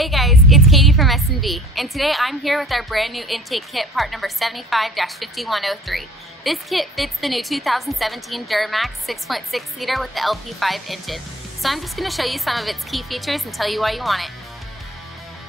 Hey guys, it's Katie from S&B, and today I'm here with our brand new intake kit part number 75-5103. This kit fits the new 2017 Duramax 6.6 liter with the LP5 engine. So I'm just going to show you some of its key features and tell you why you want it.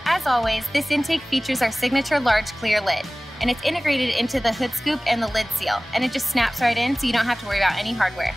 As always, this intake features our signature large clear lid, and it's integrated into the hood scoop and the lid seal, and it just snaps right in so you don't have to worry about any hardware.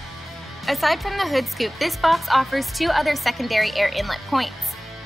Aside from the hood scoop, this box offers two other secondary air inlet points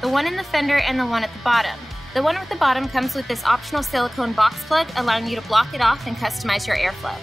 the one in the fender and the one at the bottom. The one at the bottom comes with this optional silicone box plug allowing you to block it off and customize your airflow.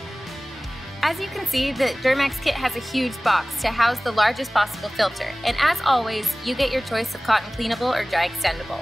As you can see, the Duramax kit has a huge box to house the largest possible filter, and as always, you get your choice of cotton cleanable or dry extendable.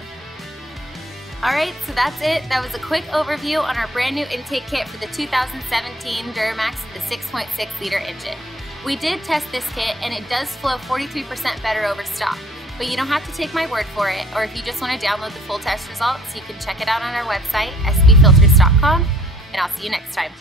Alright, so that's it. That was a quick overview on our brand new intake kit for the 2017 Duramax the 6.6 liter engine. We did test this kit and it does flow 43% better over stock. But you don't have to take my word for it, or if you just want to download the full test results, you can check it out on our website, sbfilters.com, and I'll see you next time.